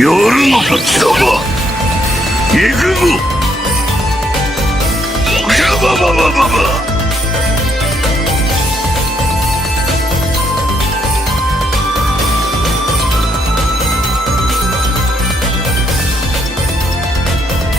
夜の時だば行くぞ。ガバババババ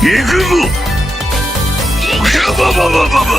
行くぞ。ガバババババ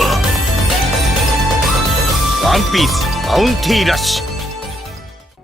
ワンピースマウンティーラッシュ。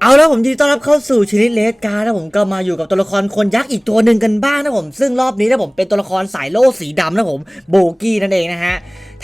เอาแล้วผมยินดีต้อนรับเข้าสู่ชนิดเลสการ์นะผมก็มาอยู่กับตัวละครคนยักษ์อีกตัวหนึ่งกันบ้างนะผม ซึ่งรอบนี้นะผมเป็นตัวละครสายโล่สีดำนะผมโบกี้นั่นเองนะฮะ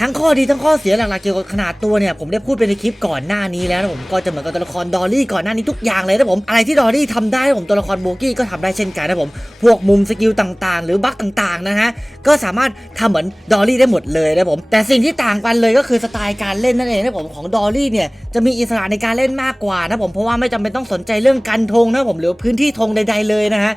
ทั้งข้อดีทั้งข้อเสียหลักๆเกี่ยวกับขนาดตัวเนี่ยผมได้พูดไปในคลิปก่อนหน้านี้แล้วนะผมก็จะเหมือนกับตัวละครดอลลี่ก่อนหน้านี้ทุกอย่างเลยนะผมอะไรที่ดอลลี่ทำได้นะผมตัวละครโบกี้ก็ทำได้เช่นกันนะผมพวกมุมสกิลต่างๆ หรือบั๊กต่างๆนะฮะก็สามารถทำเหมือนดอลลี่ได้หมดเลยนะผมแต่สิ่งที่ต่างกันเลยก็คือสไตล์การเล่นนั่นเองนะผมของดอลลี่เนี่ยจะมีอิสระในการเล่นมากกว่านะผมเพราะว่าไม่จเป็นต้องสนใจเรื่องการธงนะผมหรือพื้นที่ธงใด ๆเลยนะฮะ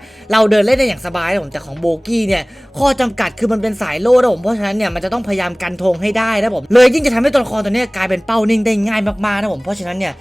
เราเดินเล่นได้อย่างสบายนะผมแต่ของโบกี้เนี่ยข้อจำกัดคือมันเป็นสายโล่นะผมเพราะฉะนั้นเนี่ยมันจะต้องพยายามกันธงให้ได้นะผมเลยยิ่งจะทำให้ตัวละครตัวนี้กลายเป็นเป้านิ่งได้ง่ายมากๆนะผมเพราะฉะนั้นเนี่ย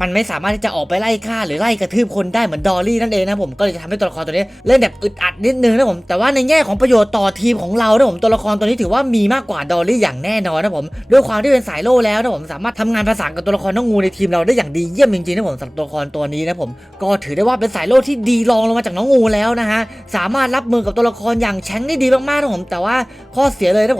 มันไม่สามารถที่จะออกไปไล่ฆ่าหรือไล่กระทืบคนได้เหมือนดอลลี่นั่นเองนะผมก็เลยจะทำให้ตัวละครตัวนี้เล่นแบบอึดอัดนิดนึงนะผมแต่ว่าในแง่ของประโยชน์ต่อทีมของเรานะผมตัวละครตัวนี้ถือว่ามีมากกว่าดอลลี่อย่างแน่นอนนะผมด้วยความที่เป็นสายโล่แล้วนะผมสามารถทำงานประสานกับตัวละครน้องงูในทีมเราได้อย่างดีเยี่ยมจริงๆนะผมสำหรับตัวละครตัวนี้นะผมก็ถือได้ว่าเป็นสายโล่ที่ดีรองลงมาจากน้องงูแล้วนะฮะสามารถรับมือกับตัวละครอย่างแชงได้ดีมากๆนะผมแต่ว่าข้อเสียเลยนะ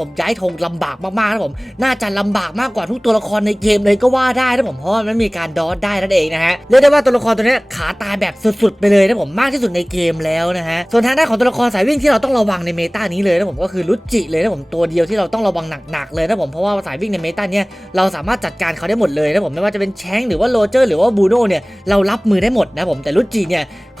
ผมย้ายธงลำบากมากๆนะผมน่าจะลำบากมากกว่าทุกตัวละครในเกมเลยก็ว่าได้นะผมเพราะมันมีการดอทได้นั่นเองนะฮะเรียกได้ว่าตัวละครตัวนี้ขาตายแบบสุดๆไปเลยนะผมมากที่สุดในเกมแล้วนะฮะส่วนทางด้านของตัวละครสายวิ่งที่เราต้องระวังในเมตานี้เลยนะผมก็คือลุจิเลยนะผมตัวเดียวที่เราต้องระวังหนักๆเลยนะผมเพราะว่าสายวิ่งในเมตาเนี้ยเราสามารถจัดการเขาได้หมดเลยนะผมไม่ว่าจะเป็นแชงหรือว่าโรเจอร์หรือว่าบูโน่เนี่ยเรารับมือได้หมดนะผมแต่ลุจิเนี่ยเ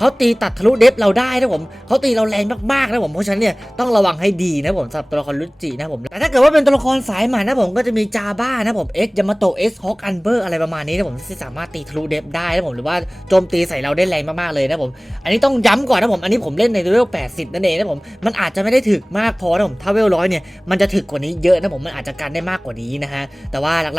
ขาตีตัดทะลุเดฟเราได้นะผมเขาตีเราแรงมากๆนะผมเพราะฉะนั้นเนี่ยต้องระวังให้ดีนะผมสำหรับตัวละครลุจินะผมแต่ถ้าเกิดว่าเป็นตัวละครสายใหม่นะผมก็จะมีจาบ้านะผมเอ็กยามาโตเอ็กฮอกอันเบอร์อะไรประมาณนี้นะผมที่สามารถตีทะลุเดฟได้นะผมหรือว่าโจมตีใส่เราได้แรงมากๆเลยนะผม อันนี้ต้องย้ำก่อนนะผม อันนี้ผมเล่นในเลเวล80 นั่นเองนะผม มันอาจจะไม่ได้ถึกมากพอนะผม ถ้าเวลร้อยเนี่ย มันจะถึกกว่านี้เยอะนะผม มันอาจจะกันได้มากกว่านี้นะฮะ แต่ว่าห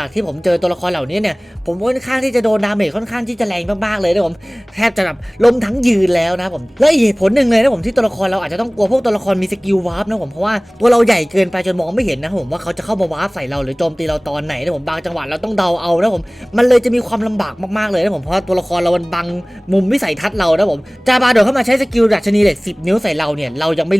ลักๆที่ผมเจอตัวละครเหล่านี้เนี่ย ผมค่อนข้างที่จะโดนดาเมจค่อนข้างที่จะแรงมากๆเลยนะผม แทบจะแบบล้มทั้งยืนแล้วนะผม และอีกเหตุผลหนึ่งเลยนะผมที่ตัวละครเราอาจจะต้องกลัวพวกตัวละครมีสกิลวาร์ปนะผม เพราะว่าตัวเราใหญ่เกินไปจนมองไม่เห็นนะผมว่าเขาจะเข้ามาวาร์ปใส่เราหรือโจมตีเราตอนไหนนะผมบางจังหวะเราต้องเดาเอานะผมมันเลยจะมีความลำบากมากๆเลยนะผมเพราะตัวละครเรามันบังมุมวิสัยทัศน์เรานะผมจาบาโดดเข้ามาใช้สกิลดัชนีเหล็ก10 นิ้วใส่เราเนี่ยเรายังไม่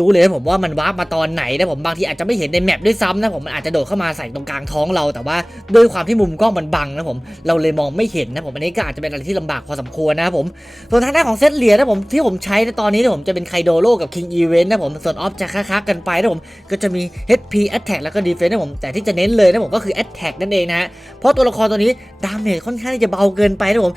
รู้เลยนะผมว่ามันวาร์ปมาตอนไหนนะผมบางทีอาจจะไม่เห็นในแมปด้วยซ้ำนะผมมันอาจจะโดดเข้ามาใส่ตรงกลางท้องเรา แต่ว่าด้วยความที่มุมกล้องมันบังนะผมเราเลยมองไม่เห็นนะผมอันนี้ก็อาจจะเป็นอะไรที่ลำบากพอสมควรนะผมส่วนทางด้านของเซตเหรียญนะผมที่ผมใช้ในตอนนี้นะผมจะเป็นไคโดโร่กับ King Event นะผมส่วนออฟจะค้าๆกันไปนะผมก็จะมี HP Attack แล้วก็ Defense นะผมแต่ที่จะเน้นเลยนะผมก็คือ Attack นั่นเองนะฮะเพราะตัวละครตัวนี้ดาเมจค่อนข้างที่จะเบาเกินไปนะผม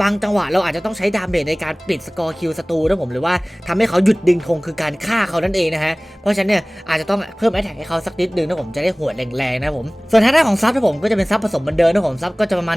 บางจังหวะเราอาจจะต้องใช้ดาเมจในการปิดสกอร์คิวศัตรูนะผมหรือว่าทำให้เขาหยุดดึงธงคือการฆ่าเขานั่นเองนะฮะเพราะฉะนั้นเนี่ยอาจจะต้องเพิ่ม Attack ให้เขาสักนิดนึงนะผมจะได้หัวแรงๆนะผมส่วนทางด้านของซับนะผมก็จะเป็นซับผสมเหมือนเดิมนะผมซับก็จะประมาณ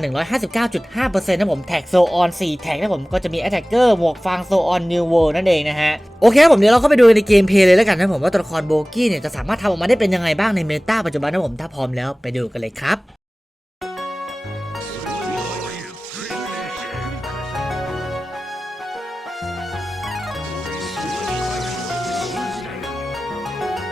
159.5%นะผมแท็กโซออน4แท็กนะผมก็จะมี Attacker หมวกฟางโซออนนิวเวิลด์นั่นเองนะฮะโอเคผมเดี๋ยวเราเข้าไปดูในเกมเพลย์เลยแล้วกันนะผมว่าตัวละครโบกี้เนี่ยจะสามารถทำออกมาได้เป็นยังไงบ้างในเมตาปัจจุบันนะผมถ้าพร้อมแล้วไปดูกันเลยครับ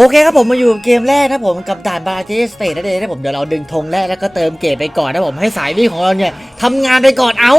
โอเคครับผมมาอยู่เกมแรกนะผมกับด่านบาเจสเตทนั่นเองนะผมเดี๋ยวเราดึงธงแรกแล้วก็เติมเกรดไปก่อนนะผมให้สายวิ่งของเราเนี่ยทำงานไปก่อนเอา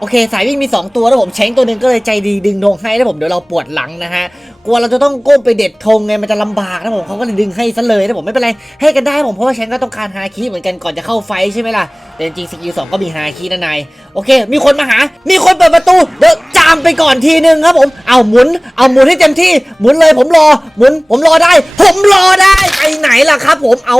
โอเค สายวิ่งมี 2 ตัวนะผมเช้งตัวหนึ่งก็เลยใจดีดึงธงให้นะผมเดี๋ยวเราปวดหลังนะฮะกลัวเราจะต้องก้มไปเด็ดธงไงมันจะลำบากนะผมเขาก็เลยดึงให้ซะเลยนะผมไม่เป็นไรให้กันได้ผมเพราะว่าเช้งก็ต้องการฮาคิเหมือนกันก่อนจะเข้าไฟใช่ไหมล่ะแต่จริงๆสกิลสองก็มีฮาคินะนายโอเค มีคนมาหา มีคนเปิดประตูเดี๋ยวจามไปก่อนทีนึงครับผมเอาหมุนเอาหมุนให้เต็มที่หมุนเลยผมรอหมุนผมรอได้ ผมรอได้ไปไหนล่ะครับ ผมเอา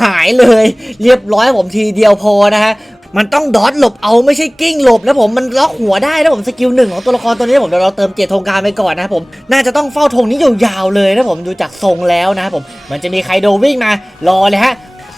หายเลย เรียบร้อยผมทีเดียวพอนะฮะ มันต้องดอทหลบเอาไม่ใช่กิ้งหลบนะผมมันล็อกหัวได้นะผมสกิลหนึ่งของตัวละครตัวนี้ผมเดี๋ยวเราเติมเกียรติธงการไปก่อนนะผมน่าจะต้องเฝ้าธงนี้ยาวๆเลยนะผมดูจากทรงแล้วนะผมมันจะมีใครโดวิ่งมารอเลยฮะ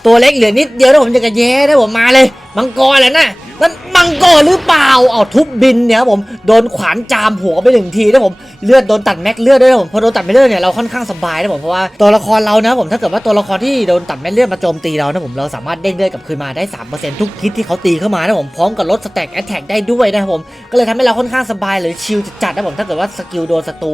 ตัวเล็กเหลือนิดเดียวนะผมจะกระแย่นะผมมาเลยมังกรแหละนะ นั่นมังกรหรือเปล่าเอาทุบบินเนี่ยครับผมโดนขวานจามหัวไปหนึ่งทีนะผมเลือดโดนตัดแม็กเลือดด้วยนะผมพอโดนตัดแม็กเลือดเนี่ยเราค่อนข้างสบายนะผมเพราะว่าตัวละครเรานะผมถ้าเกิดว่าตัวละครที่โดนตัดแม็กเลือดมาโจมตีเรานะผมเราสามารถเด้งเลือดกลับคืนมาได้3%ทุกคิดที่เขาตีเข้ามานะผมพร้อมกับลดสแต็กแอตแทกได้ด้วยนะครับผมก็เลยทำให้เราค่อนข้างสบายหรือชิลจัดนะผมถ้าเกิดว่าสกิลโดนศัตรู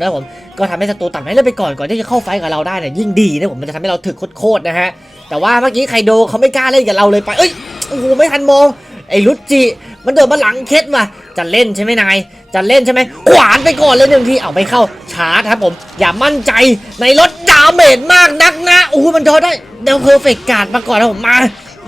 นะผมก็ทำให้ศัตรูตัดแม็กเลือดไปก่อนก่อนที่จะเข้าไฟกับเราได้เนี่ยยิ่งดีนะผมมันจะทำให้เราถึกโคตรๆนะฮะแต่ว่าเมื่อกี้ไคโดเขาไม่กล้าเล่นกับเราเลยไปเอ้ยโอ้โหไม่ทันมอง ไอ้รุจิมันเดินมาหลังเคสมาจะเล่นใช่ไหมนายจะเล่นใช่ไหมขวานไปก่อนเลยหนึ่งทีเอาไม่เข้าชาร์จครับผม อย่ามั่นใจในรถดาเมจมากนักนะโอ้มันทอได้เดวเพอร์เฟกการ์ดมาก่อนนะผมมา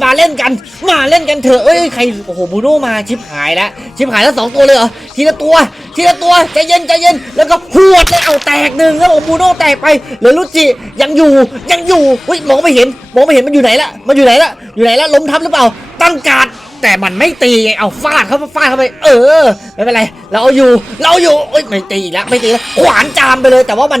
มาเล่นกัน มาเล่นกันเถอะเอ้ยใครโอ้โหบูโน่มาชิบหายแล้วชิบหายแล้วสองตัวเลยเหรอทีละตัวทีละตัวใจเย็นใจเย็นแล้วก็หวดเลยเอาแตกหนึ่งแล้วผมบูโน่แตกไปเหลือรุจิยังอยู่ยังอยู่อุ้ยมองไม่เห็นมองไม่เห็นมันอยู่ไหนละมันอยู่ไหนละอยู่ไหนละล้มทับหรือเปล่าตั้งการ์ด แต่มันไม่ตีไงเอาฟาดเข้าฟาดเข้าไป เออไม่เป็นไร เราเอาอยู่ เราเอาอยู่เอ้ยไม่ตีแล้วไม่ตีแล้วขวานจามไปเลย แต่ว่ามัน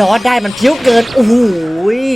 ดอดได้มันพิ้วเกินโอ้โห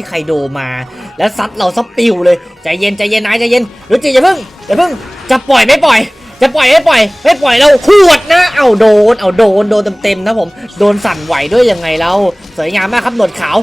ใครโดมา แล้วซัดเราซับปิวเลยใจเย็นใจเย็นนายใจเย็นรู้จิอย่าเพิ่งอย่าเพิ่งจะปล่อยไม่ปล่อยจะปล่อยไม่ปล่อยไม่ปล่อยเราขวดนะเอาโดนเอาโดนโดนเต็มๆนะผมโดนสั่นไหวด้วยยังไงเราสวยงามมากครับหนวดขาว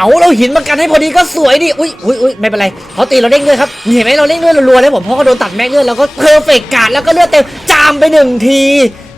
เอาเราหินมากันให้พอดีก็สวยดิอุ้ยอุ้ยอุ้ยไม่เป็นไรเขาตีเราเด้งด้วยครับเห็นไหมเราเด้งด้วยรัวๆเลยผมเพราะเขาโดนตัดแม็กเลือดแล้วก็เพอร์เฟกการ์ดแล้วก็เลือดเต็มจามไปหนึ่งที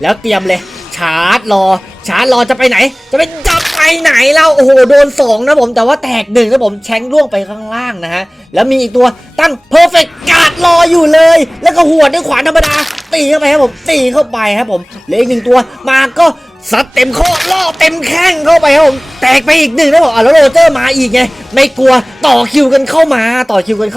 แล้วเตรียมเลยชาร์จรอชาร์จรอจะไปไหน จะไปจับไปไหนเราโอ้โหโดนสองนะผมแต่ว่าแตกหนึ่งนะผมแชงล่วงไปข้างล่างนะฮะแล้วมีอีกตัวตั้งเพอร์เฟกการ์ดรออยู่เลย แล้วก็หัวดด้วยขวานธรรมดาตีเข้าไปครับผมตีเข้าไปครับผมเหลืออีกหนึ่งตัวมาก็ ซัดเต็มข้อล่อเต็มแข้งเข้าไปครับผมแตกไปอีกหนึ่งนะบอกอะแล้วโรเจอร์มาอีกไงไม่กลัวต่อคิวกันเข้ามา ต่อคิวกันเ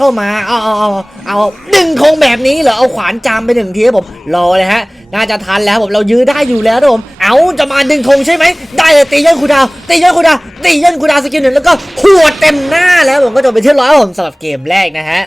ข้ามาเอาเอาเอาเอาดึงคงแบบนี้เหรอเอาขวานจามไปหนึ่งทีครับผมรอเลยฮะน่าจะทันแล้วผมเรายื้อได้อยู่แล้วนะผมเอาจะมาดึงธงใช่ไหมได้เลยตีเยันคูดาวตีเยันคูดาวตีเยันคูดาวสกิลหนึ่งแล้วก็ขวดเต็มหน้าแล้วผมก็จบไปที่ร้อยผมสำหรับเกมแรกนะฮะ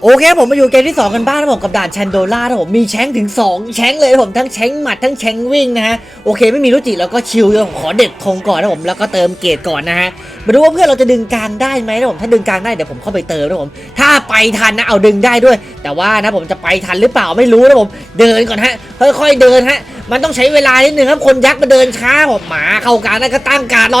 โอเคผมมาอยู่เกมที่ 2 กันบ้างนะผมกับด่านชันโดล่านะผมมีแชงถึง 2 แชงเลยนะผมทั้งแชงหมัดทั้งแชงวิ่งนะฮะโอเคไม่มีรุจิแล้วก็ชิลเลยผมขอเด็ดธงก่อนนะผมแล้วก็เติมเกรดก่อนนะฮะมาดูว่าเพื่อนเราจะดึงกลางได้ไหมนะผมถ้าดึงกลางได้เดี๋ยวผมเข้าไปเติมนะผมถ้าไปทันนะเอาดึงได้ด้วย แต่ว่านะผมจะไปทันหรือเปล่าไม่รู้นะผมเดินก่อนฮะค่อยๆเดินฮะมันต้องใช้เวลานิดนึงครับคนยักษ์มาเดินช้าผมหมาเข้ากลางได้ก็ตั้งการรอ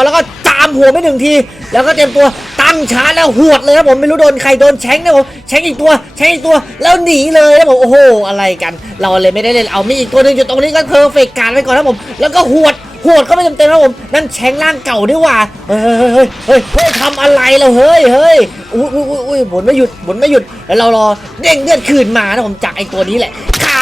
แล้วก็ามหัวไม่หนึ่งที แล้วก็เตรียมตัวตั้งชาร์จแล้วหวดเลยครับผมไม่รู้โดนใครโดนแชงนะผมแชงอีกตัวแชงอีกตัวแล้วหนีเลยนะผมโอ้โหอะไรกัน เราเลยไม่ได้เล่นเอามีอีกตัวหนึ่งอยู่ตรงนี้ก็เพอร์เฟกการไว้ก่อนนะผมแล้วก็หวดหวดเข้าไปเต็มๆนะผมนั่นแชงร่างเก่านี่หว่าเฮ้ยเฮ้ยเฮ้ยเฮ้ยทำอะไรเราเฮ้ยเฮ้ยอุ้ยอุ้ยอุ้ยอุ้ยบนไม่หยุดบนไม่หยุดแล้วเรารอเด้งเลือดคืนมานะผมจากไอ้ตัวนี้แหละคา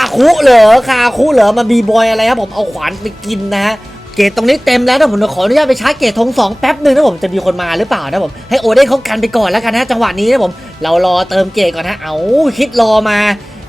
คุเหรอคาคุเหรอมาบีบอยอะไรครับผมเอาขวานไปกินนะฮะเกตตรงนี้เต็มแล้วนะผมขออนุญาตไปชาร์จเกตธงสองแป๊บหนึ่งนะผมจะมีคนมาหรือเปล่านะผมให้โอเด้เขากันไปก่อนแล้วกันนะจังหวะนี้นะผมเรารอเติมเกตก่อนนะเอาคิดรอมา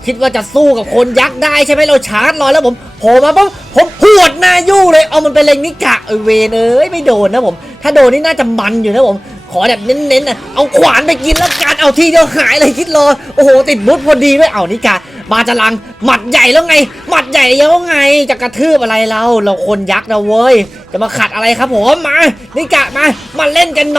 คิดว่าจะสู้กับคนยักษ์ได้ใช่ไหมเราชาร์จรอแล้วผมโผล่มาปุ๊บผมหวดหน้ายู่เลยเอามันเป็นเลงนิกะเอยเวนเอ้ยไม่โดนนะผม ถ้าโดนนี่น่าจะมันอยู่นะผมขอแบบเน้นๆนะเอาขวานไปกินแล้วกันเอาทีเดียวหายเลยคิดรอโอ้โหติดบุตพอดีด้วยเอานิกะ มาจะลังหมัดใหญ่แล้วไง หมัดใหญ่แล้วไงจะกระทืบอะไรเราเราคนยักษ์นะเว้ย จะมาขัดอะไรครับผมมานิกะมามาเล่นกันห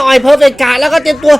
น่อยเพอร์เฟกต์การดแล้วก็เตรียมตัว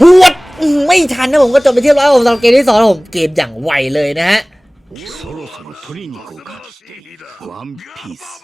หวดอื้อไม่ทันนะผมก็จบไปที่ร้อยผมสำหรับเกมที่สองนะผมเกมอย่างไวเลยนะฮะ そろそろ取りに行こうかワンピース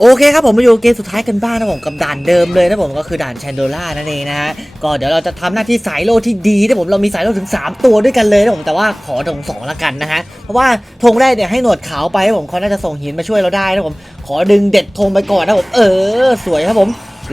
โอเคครับผมมาอยู่เกมสุดท้ายกันบ้างนะผมกับด่านเดิมเลยนะผมก็คือด่านแชนโดล่านั่นเองนะฮะก็เดี๋ยวเราจะทำหน้าที่สายโลที่ดีนะผมเรามีสายโลถึง 3 ตัวด้วยกันเลยนะผมแต่ว่าขอธงสองละกันนะฮะเพราะว่าธงแรกเนี่ยให้หนวดขาวไปผมเขาน่าจะส่งหินมาช่วยเราได้นะผมขอดึงเด็ดธงไปก่อนนะผมเออ สวยครับผม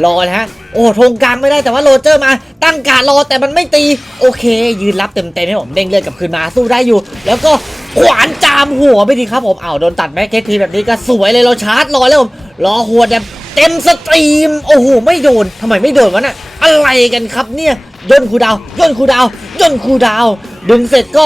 รอนะฮะโอ้ธงกลางไม่ได้แต่ว่าโรเจอร์มา ตั้งการรอแต่มันไม่ตี โอเค ยืนรับเต็มๆให้ผมเด้งเลือดกลับคืนมาสู้ได้อยู่ แล้วก็ขวานจามหัวไปดีครับผมอ้าวโดนตัดแม็กเกทีแบบนี้ก็สวยเลยเราชาร์จรอแล้วผม รอหัวแบบเต็มสตรีม โอ้โห ไม่โดนทำไมไม่โดนวะน่ะ อะไรกันครับเนี่ยย่นคูดาวย่นคูดาวย่นคูดาว ดึงเสร็จก็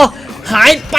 หายไป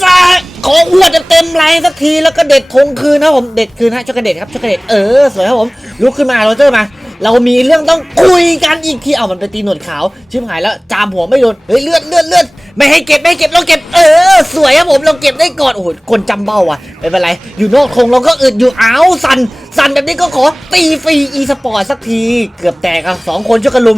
ซะขออวดเต็มๆแรงสักทีแล้วก็เด็ดธงคืนนะผมเด็ดคืนฮะช็อกโกแลตครับช็อกโกแลตเออสวยครับผมลุกขึ้นมาโรเจอร์มา เรามีเรื่องต้องคุยกันอีกทีเอามันไปตีหนวดขาวชิบหายแล้วจามหัวไม่โดนเฮ้ยเลือดเลือดเลือด ไม่ให้เก็บไม่ให้เก็บเราเก็บเออ สวยครับผมเราเก็บได้ก่อนโอ้โหคนจำเบ้าอะไม่เป็นไรอยู่นอกธงเราก็อึดอยู่อ้าวสันสันแบบนี้ก็ขอตีฟรีอีสปอร์ตสักที เกือบแตกอะสองคนช่วยกันลุม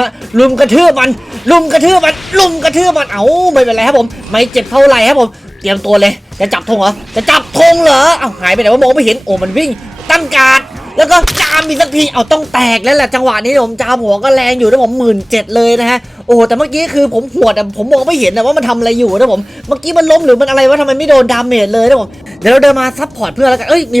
ฮะลุมกระทืบมัน ลุมกระทืบมันลุมกระทืบมันเอ้าไม่เป็นไรครับผม ไม่เจ็บเท่าไหร่ครับผมเตรียมตัวเลยจะจับธงเหรอจะจับธงเหรอเอ้าหายไปไหนวะมองไม่เห็นโอ้มันวิ่งตั้งการ แล้วก็จามอีกสักทีเอาต้องแตกแล้วแหละจังหวะนี้ผมจามหัวก็แรงอยู่นะผมหมื่นเจ็ดเลยนะฮะโอ้แต่เมื่อกี้คือผมหวดอะผมมองไม่เห็นนะว่ามันทำอะไรอยู่นะผมเมื่อกี้มันล้มหรือมันอะไรวะทำไมไม่โดนดาเมจเลยนะผมเดี๋ยวเราเดินมาซับพอร์ตเพื่อนแล้วกันเอ้ยมี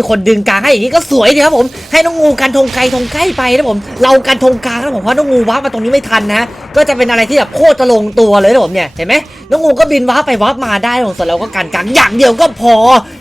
คนดึงกลางให้อย่างนี้ก็สวยดีครับผมให้น้องงูกันธงไกลธงใกล้ไปนะผมเรากันธงกลางนะผมเพราะน้องงูว้ามาตรงนี้ไม่ทันนะก็จะเป็นอะไรที่แบบโคตรจะลงตัวเลยนะผมเนี่ยเห็นไหมน้องงูก็บินว้าไปว้ามาได้ผมส่วนเราก็กันกลางอย่างเดียวก็พอ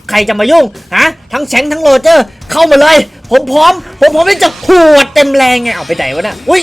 ใครจะมายุ่งฮะทั้งแชงทั้งโรเจอร์ เข้ามาเลย ผมพร้อม ผมพร้อมที่จะขวดเต็มแรงไงเอาไปไหนวะน่ะอุ้ย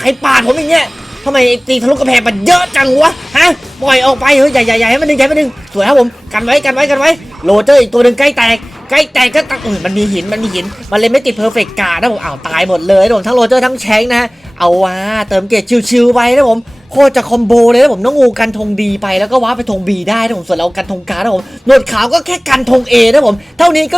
ใครปาดผมอย่างเงี้ยทำไมตีทะลุกระแพงมันเยอะจังวะฮะปล่อยออกไปเฮ้ยใหญ่ใหญ่ใหญ่ให้มันดึงใหญ่ให้มันดึงสวยครับผมกันไว้กันไว้กันไว้โรเจอร์อีกตัวหนึ่งใกล้แตกใกล้แตกก็ตักอื่นมันมีหินมันมีหิน มันเลยไม่ติดเพอร์เฟกต์การ์ดนะผมอ้าวตายหมดเลยนะผมทั้งโรเจอร์ทั้งแชงนะเอาว่าเติมเกรดชิวๆไปนะผม โคตรจะคอมโบเลยนะผมน้องงูกันธงดีไปแล้วก็ว้าร์ปไปธงบีได้นะผมส่วนเรากันธงกลางนะผมหนวดขาวก็แค่กันธงเอนะผมเท่านี้ก็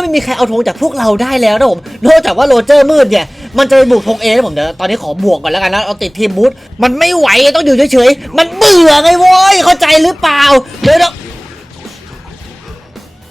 ไม่มีใครเอาธงจากพวกเราได้แล้วนะผมนอกจากว่าโรเจอร์มืดเนี่ยมันจะไปบุกธงเอนะผมเดี๋ยวตอนนี้ขอบวกก่อนแล้วกันนะเอาติดทีมบูธมันไม่ไหวต้องอยู่เฉยๆมันเบื่อไงโว้ยเข้าใจหรือเปล่าเดี๋ยว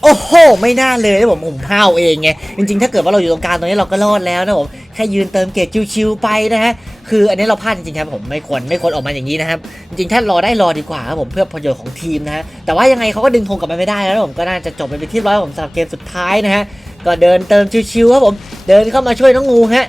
โอ้โห ไม่น่าเลยนะผมผมห้าวเองไง จริงๆ ถ้าเกิดว่าเราอยู่ตรงกลางตรงนี้เราก็รอดแล้วนะผมแค่ยืนเติมเกรดชิวๆไปนะฮะ คืออันนี้เราพลาดจริงๆครับผมไม่ควรไม่ควรออกมาอย่างนี้นะครับ จริงๆ ถ้ารอได้รอดีกว่าครับผมเพื่อประโยชน์ของทีมนะฮะ แต่ว่ายังไงเขาก็ดึงธงกลับมาไม่ได้แล้วผมก็น่าจะจบไปเป็นที่ร้อยผมสำหรับเกมสุดท้ายนะฮะ ก็เดินเติมชิวๆครับผม เดินเข้ามาช่วยน้องงูฮะ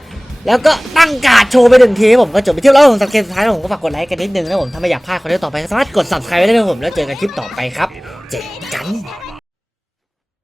แล้วก็ตั้งการ์ดโชว์ไปหนึ่งทีครับผมก็จบไปที่ร้อยของสำหรับเกมสุดท้ายผมก็ฝากกดไลค์กันนิดนึงนะผมถ้าไม่อยากพลาดคอนเทนต์ต่อไปสามารถกด subscribe ได้เลยผมแล้วเจอกันคลิปต่อไปครับ เจอกัน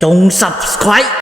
จง subscribe